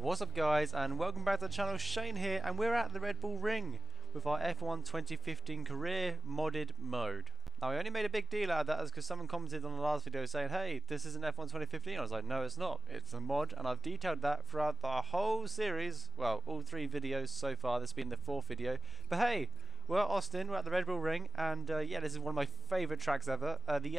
What's up guys and welcome back to the channel, Shane here and we're at the Red Bull Ring with our F1 2015 career modded mode. Now I only made a big deal out of that because someone commented on the last video saying hey this isn't F1 2015 I was like no it's not. It's a mod and I've detailed that throughout the whole series. Well all three videos so far. This being the fourth video. But hey we're at Austin, we're at the Red Bull Ring, and uh, yeah, this is one of my favourite tracks ever. Uh, the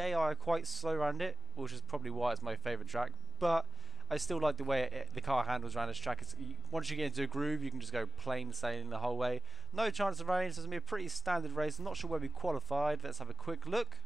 AI are quite slow around it, which is probably why it's my favourite track, but I still like the way it, the car handles around this track. It's, once you get into a groove, you can just go plain sailing the whole way. No chance of rain, it's going to be a pretty standard race. I'm not sure where we qualified. Let's have a quick look.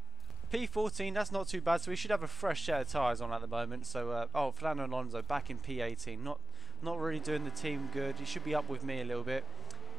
P14, that's not too bad, so we should have a fresh set of tyres on at the moment. So, uh, oh, Fernando Alonso back in P18, not not really doing the team good. He should be up with me a little bit.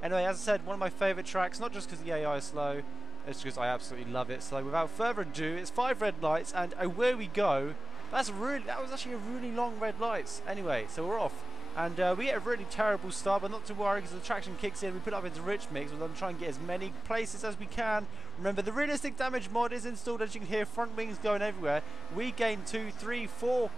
Anyway, as I said, one of my favourite tracks, not just because the AI is slow, it's because I absolutely love it. So without further ado, it's five red lights, and away we go. That's really, that was actually a really long red lights. Anyway, so we're off. And uh, we get a really terrible start, but not to worry because the traction kicks in. We put up into rich mix. We're going to try and get as many places as we can. Remember, the realistic damage mod is installed, as you can hear, front wings going everywhere. We gain two, three, four,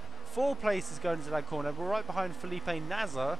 four places going into that corner. We're right behind Felipe Nasr.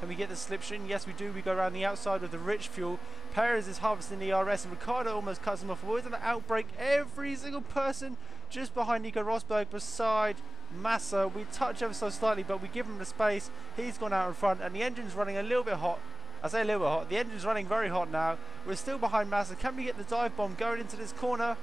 Can we get the slipstream? Yes, we do. We go around the outside with the rich fuel. Perez is harvesting the ERS, and Ricciardo almost cuts him off. We're going to outbreak every single person just behind Nico Rosberg, beside Massa. We touch ever so slightly, but we give him the space. He's gone out in front, and the engine's running a little bit hot. I say a little bit hot. The engine's running very hot now. We're still behind Massa. Can we get the dive bomb going into this corner?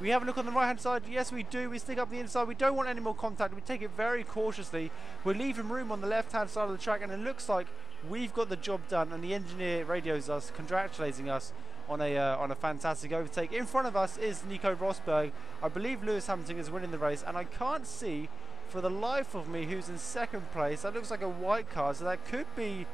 We have a look on the right hand side. Yes, we do. We stick up the inside. We don't want any more contact. We take it very cautiously. We're leaving room on the left hand side of the track, and it looks like we've got the job done. And the engineer radios us, congratulating us on a uh, on a fantastic overtake. In front of us is Nico Rosberg. I believe Lewis Hamilton is winning the race, and I can't see for the life of me who's in second place. That looks like a white car, so that could be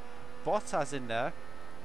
Bottas in there.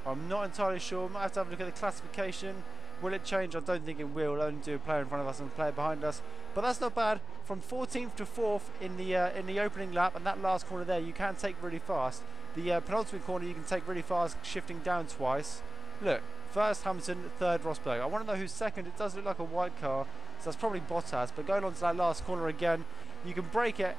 I'm not entirely sure. Might have to have a look at the classification. Will it change? I don't think it will. Only do a player in front of us and a player behind us. But that's not bad. From 14th to 4th in the uh, in the opening lap and that last corner there, you can take really fast. The uh, penultimate corner you can take really fast, shifting down twice. Look, first Hamilton, third Rosberg. I want to know who's second. It does look like a white car, so that's probably Bottas. But going on to that last corner again, you can break it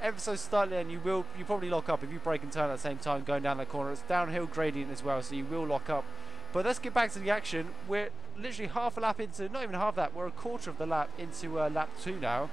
ever so slightly and you will you probably lock up if you break and turn at the same time going down that corner. It's downhill gradient as well, so you will lock up. But let's get back to the action. We're literally half a lap into, not even half that, we're a quarter of the lap into uh, lap two now.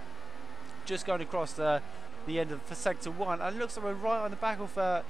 Just going across uh, the end of sector one. And it looks like we're right on the back of uh,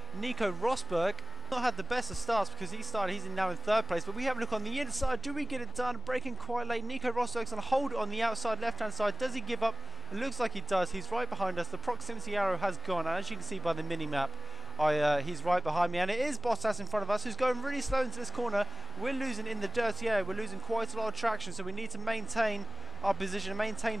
Nico Rosberg. Not had the best of starts because he started, he's in now in third place. But we have a look on the inside. Do we get it done? Breaking quite late. Nico Rosberg's on hold on the outside left hand side. Does he give up? It looks like he does. He's right behind us. The proximity arrow has gone. And as you can see by the mini map, I, uh, he's right behind me, and it is Bottas in front of us, who's going really slow into this corner. We're losing in the dirty area. We're losing quite a lot of traction, so we need to maintain our position maintain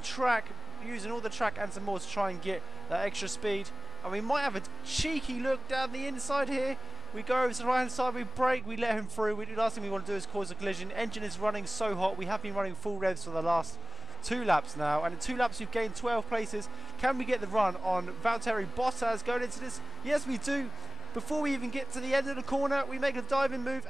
track, using all the track and some more to try and get that extra speed. And we might have a cheeky look down the inside here. We go over to the right hand side, we brake, we let him through. We, the last thing we want to do is cause a collision. Engine is running so hot. We have been running full revs for the last two laps now. And in two laps, we've gained 12 places. Can we get the run on Valtteri Bottas going into this? Yes, we do. Before we even get to the end of the corner, we make a diving move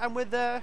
and we're there.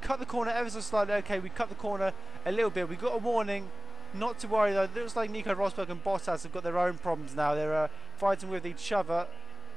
Cut the corner ever so slightly. Okay, we cut the corner a little bit. We got a warning. Not to worry though. It looks like Nico Rosberg and Bottas have got their own problems now. They're uh, fighting with each other.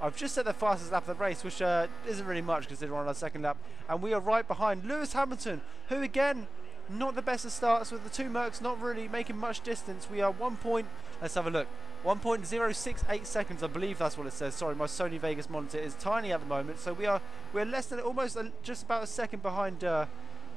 I've just set the fastest lap of the race, which uh, isn't really much considering we're on our second lap. And we are right behind Lewis Hamilton, who again not the best of starts with the two Mercs not really making much distance. We are one point, let's have a look, 1.068 seconds, I believe that's what it says. Sorry, my Sony Vegas monitor is tiny at the moment. So we are, we're less than, almost a, just about a second behind uh,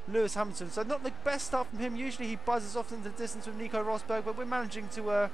Lewis Hamilton. So not the best start from him. Usually he buzzes off into the distance with Nico Rosberg, but we're managing to uh,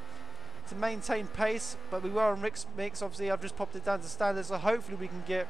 to maintain pace. But we were on rich mix, obviously I've just popped it down to standard, so hopefully we can get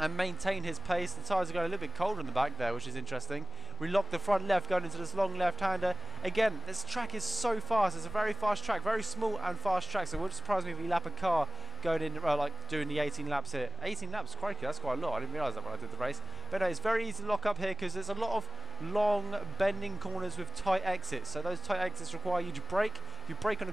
and maintain his pace. The tyres are going a little bit colder in the back there, which is interesting. We lock the front left going into this long left-hander. Again, this track is so fast. It's a very fast track, very small and fast track. So it wouldn't surprise me if we lap a car going in, well, like doing the 18 laps here. 18 laps, crikey, that's quite a lot. I didn't realise that when I did the race. But no, it's very easy to lock up here because there's a lot of long bending corners with tight exits. So those tight exits require you to brake. If you brake on a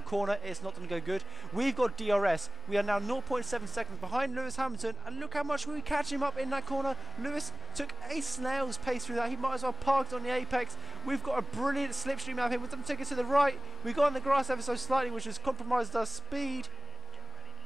corner, it's not going to go good. We've got DRS. We are now 0.7 seconds behind Lewis Hamilton. And look how much we catch him up in that corner. Lewis took a snail's pace through that. He might as well parked on the apex. We've got a brilliant slipstream out here. To take it to the right. We got on the grass ever so slightly, which has compromised our speed.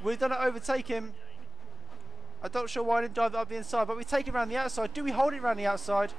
We're going to overtake him. I'm not sure why I didn't dive up the inside, but we take it around the outside. Do we hold it around the outside?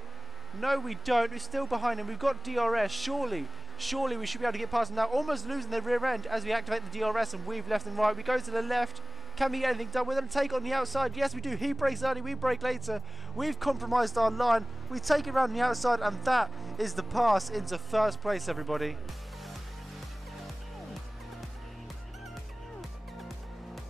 No, we don't. We're still behind him. We've got DRS. Surely, surely we should be able to get past him now. Almost losing the rear end as we activate the DRS and weave left and right. We go to the left. Can we get anything done? We're going to take on the outside. Yes, we do. He breaks early. We break later. We've compromised our line. We take it around the outside, and that is the pass into first place, everybody.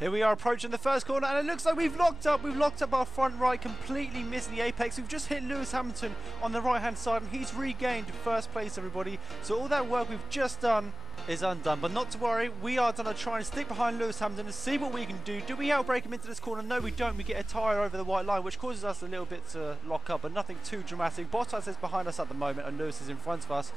Here we are approaching the first corner and it looks like we've locked up. We've locked up our front right, completely missing the apex. We've just hit Lewis Hamilton on the right hand side and he's regained first place everybody. So all that work we've just done is undone. But not to worry, we are going to try and stick behind Lewis Hamilton and see what we can do. Do we outbrake him into this corner? No, we don't. We get a tyre over the white line, which causes us a little bit to lock up, but nothing too dramatic. Bottas is behind us at the moment, and Lewis is in front of us.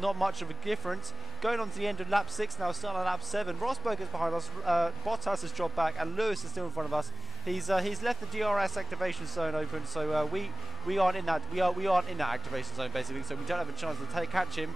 Not much of a difference. Going on to the end of lap six now, starting on lap seven. Rosberg is behind us. Uh, Bottas has dropped back, and Lewis is still in front of us. He's uh, he's left the DRS activation zone open, so uh, we we aren't in that we are we aren't in that activation zone basically. So we don't have a chance to take catch him.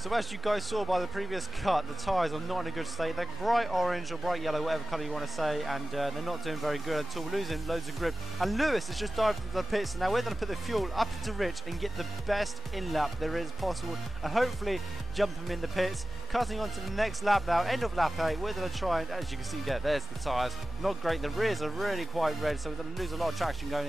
So as you guys saw by the previous cut, the tyres are not in a good state. They're bright orange or bright yellow, whatever colour you want to say, and uh, they're not doing very good at all. We're losing loads of grip. And Lewis has just dived into the pits, and now we're going to put the fuel up to Rich and get the best in lap there is possible, and hopefully jump him in the pits. Cutting on to the next lap now, end of lap 8, we're going to try and, as you can see there, there's the tyres. Not great, the rears are really quite red, so we're going to lose a lot of traction going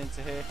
into here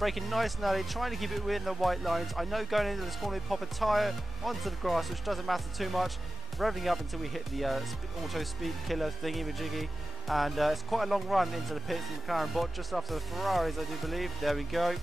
braking nice and early, trying to keep it within the white lines. I know going into this corner we pop a tyre onto the grass, which doesn't matter too much. Revving up until we hit the uh, auto speed killer thingy majiggy. And uh, it's quite a long run into the pits of the McLaren bot, just after the Ferraris, I do believe. There we go.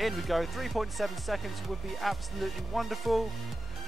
In we go. 3.7 seconds would be absolutely wonderful.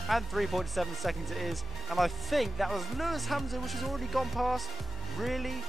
And 3.7 seconds it is. And I think that was Lewis Hamilton, which has already gone past. Really?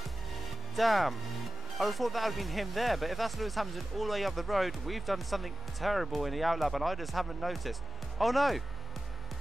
Damn. I thought that would have been him there, but if that's Lewis Hamilton all the way up the road, we've done something terrible in the outlap and I just haven't noticed. Oh no!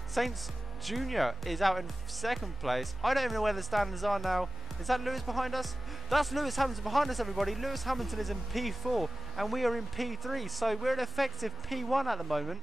Sainz Jr. is out in second place. I don't even know where the standings are now. Is that Lewis behind us? That's Lewis Hamilton behind us, everybody. Lewis Hamilton is in P4 and we are in P3, so we're an effective P1 at the moment.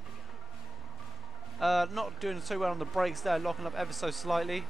Uh, not doing so well on the brakes there, locking up ever so slightly.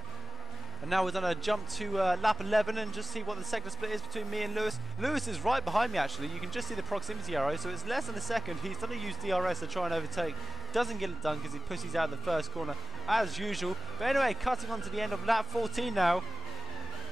And now we're going to jump to uh, lap 11 and just see what the sector split is between me and Lewis. Lewis is right behind me actually. You can just see the proximity arrow. So it's less than a second. He's going to use DRS to try and overtake. Doesn't get it done because he pushes out the first corner as usual. But anyway, cutting on to the end of lap 14 now.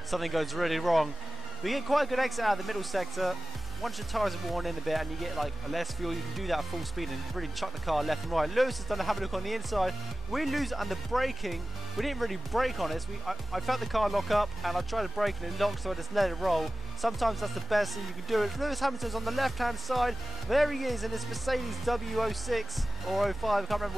Something goes really wrong. We get quite a good exit out of the middle sector once your tyres are worn in a bit and you get like less fuel, you can do that at full speed and really chuck the car left and right. Lewis has done a have a look on the inside. We lose under braking. We didn't really brake on it. We, I, I, felt the car lock up and I tried to brake and it locked, so I just let it roll. Sometimes that's the best thing you can do. It. Lewis Hamilton's on the left-hand side. There he is in this Mercedes W06 or 05. I can't remember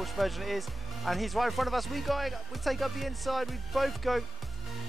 which version it is. And he's right in front of us. We go, we take up the inside. We both go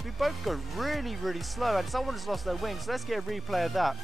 we both go really, really slow, and someone has lost their wings. So let's get a replay of that.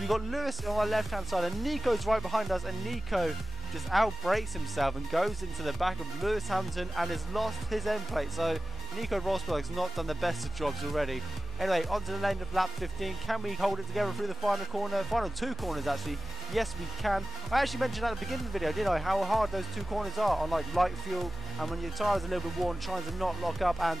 We've got Lewis on our left hand side and Nico's right behind us and Nico just outbreaks himself and goes into the back of Lewis Hamilton and has lost his end plate. So Nico Rosberg's not done the best of jobs already. Anyway, on to the end of lap 15. Can we hold it together through the final corner? Final two corners, actually. Yes, we can. I actually mentioned at the beginning of the video, didn't I, how hard those two corners are on like light fuel and when your tyres a little bit worn, trying to not lock up, and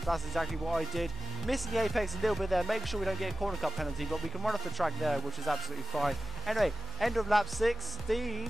that's exactly what I did. Missing the apex a little bit there, making sure we don't get a corner cut penalty, but we can run off the track there, which is absolutely fine. Anyway, end of lap 16.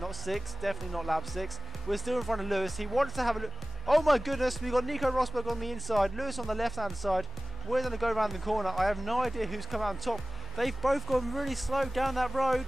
Not 6, definitely not lap 6. We're still in front of Lewis. He wants to have a look. Oh my goodness, we got Nico Rosberg on the inside, Lewis on the left hand side. We're going to go around the corner. I have no idea who's come out on top. They've both gone really slow down that road.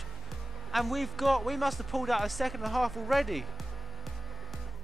And we've got, we must have pulled out a second and a half already.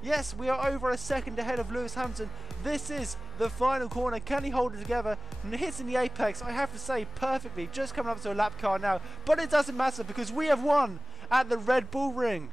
Yes, we are over a second ahead of Lewis Hamilton. This is the final corner. Can he hold it together? And hitting the apex, I have to say, perfectly. Just coming up to a lap car now. But it doesn't matter because we have won at the Red Bull Ring.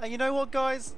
And you know what, guys?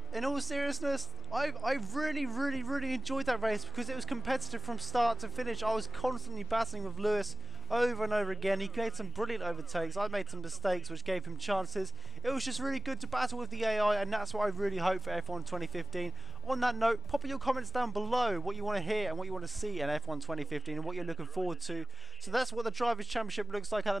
in all seriousness, I I really really really enjoyed that race because it was competitive from start to finish. I was constantly battling with Lewis over and over again. He made some brilliant overtakes. I made some mistakes which gave him chances. It was just really good to battle with the AI and that's what I really hope for F1 2015. On that note, pop your comments down below what you want to hear and what you want to see in F1 2015 and what you're looking forward to. So that's what the Drivers' Championship looks like at the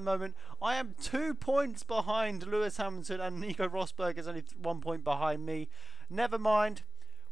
moment. I am two points behind Lewis Hamilton and Nico Rosberg is only one point behind me. Never mind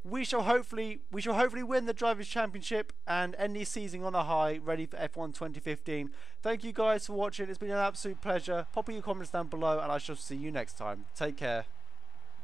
we shall hopefully we shall hopefully win the drivers championship and end the season on a high ready for f1 2015 thank you guys for watching. It's been an absolute pleasure. Pop your comments down below and i shall see you next time. Take care.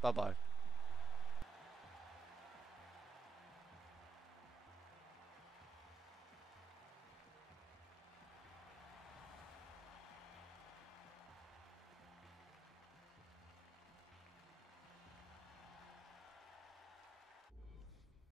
Bye bye